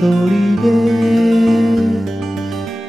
人で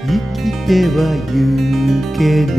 生きてはゆける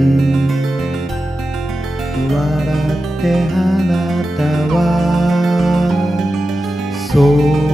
笑ってあなたはそう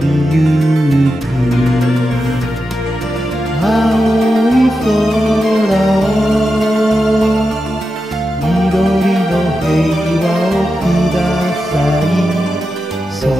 りゆく青い空を緑の平和をください。それ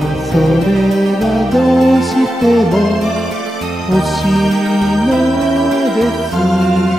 はそれがどうしても欲しいのです。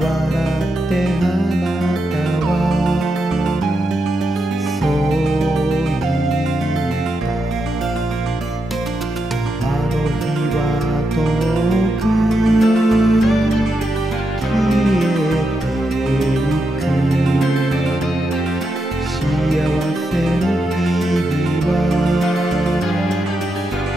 what I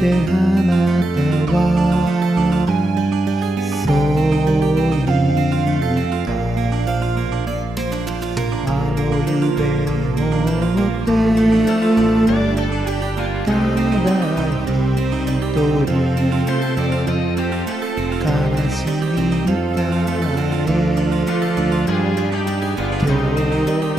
てあなたは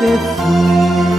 です